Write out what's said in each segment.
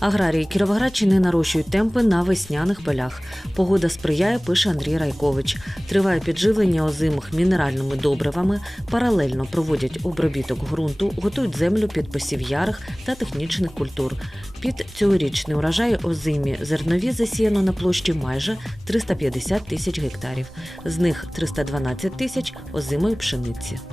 Аграрії Кіровоградщини нарощують темпи на весняних полях. Погода сприяє, пише Андрій Райкович. Триває підживлення озимих мінеральними добривами, паралельно проводять обробіток ґрунту, готують землю під посів ярих та технічних культур. Під цьогорічний урожай озимі зернові засіяно на площі майже 350 тисяч гектарів. З них 312 тисяч озимої пшениці.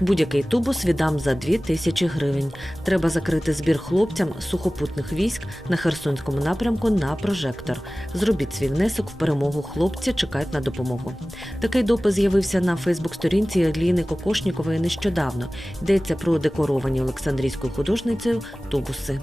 Будь-який тубус віддам за 2 тисячі гривень. Треба закрити збір хлопцям сухопутних військ на Херсонському напрямку на прожектор. Зробіть свій внесок в перемогу. Хлопці чекають на допомогу. Такий допис з'явився на Фейсбук-сторінці Ліни Кокошнікової нещодавно. Йдеться про декоровані Олександрійською художницею тубуси.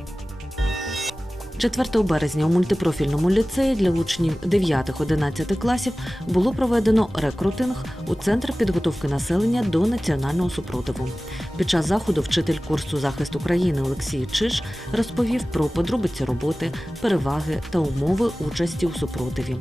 4 березня у мультипрофільному ліцеї для учнів 9-11 класів було проведено рекрутинг у центр підготовки населення до національного супротиву. Під час заходу вчитель курсу захист України Олексій Чиш розповів про подробиці роботи, переваги та умови участі у супротиві.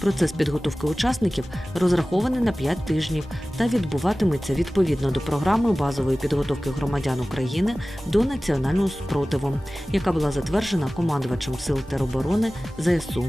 Процес підготовки учасників розрахований на 5 тижнів та відбуватиметься відповідно до програми базової підготовки громадян України до національного спротиву, яка була затверджена командувачем Сил тероборони ЗСУ.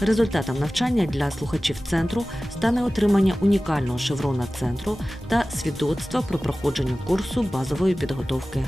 Результатом навчання для слухачів центру стане отримання унікального шеврона центру та свідоцтва про проходження курсу базової підготовки.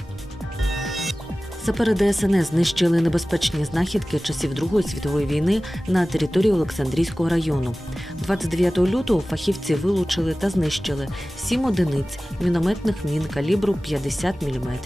Сапери ДСНС знищили небезпечні знахідки часів Другої світової війни на території Олександрійського району. 29 лютого фахівці вилучили та знищили 7 одиниць мінометних мін калібру 50 мм,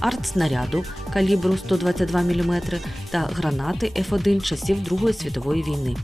артснаряду калібру 122 мм та гранати Ф1 часів Другої світової війни.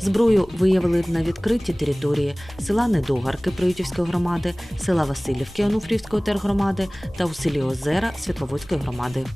Зброю виявили на відкритій території села Недогарки Приютівської громади, села Васильівки Онуфрівської тергромади та у селі Озера Світловодської громади.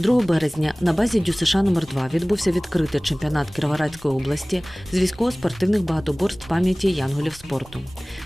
2 березня на базі ДЮСШ номер 2 відбувся відкритий чемпіонат Кіровоградської області з військово-спортивних багатоборств пам'яті янголів спорту.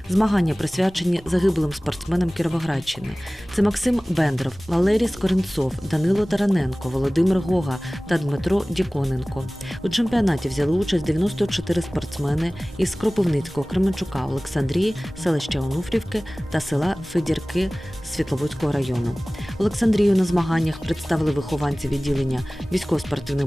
Змагання присвячені загиблим спортсменам Кіровоградщини. Це Максим Бендров, Валерій Скоренцов, Данило Тараненко, Володимир Гога та Дмитро Діконенко. У чемпіонаті взяли участь 94 спортсмени із Кропивницького, Кременчука, Олександрії, селища Онуфрівки та села Федірки Світловодського району. Олександрію на змаганнях представили вихованці відділення військово-спортивних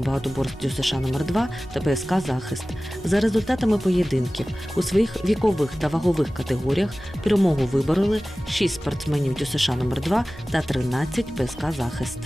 багатоборств США номер 2 та ПСК Захист. За результатами поєдинків у своїх вікових та вагових категоріях перемогу вибороли 6 спортсменів ДЮСШ номер 2 та 13 ПСК Захист.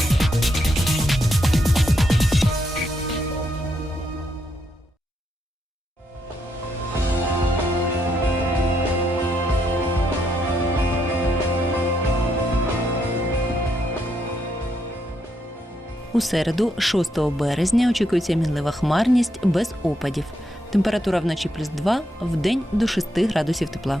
У середу, 6 березня, очікується мінлива хмарність без опадів. Температура вночі плюс 2, в день до 6 градусів тепла.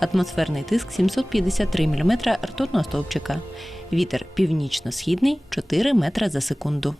Атмосферний тиск 753 мм ртутного стовпчика. Вітер північно-східний 4 метра за секунду.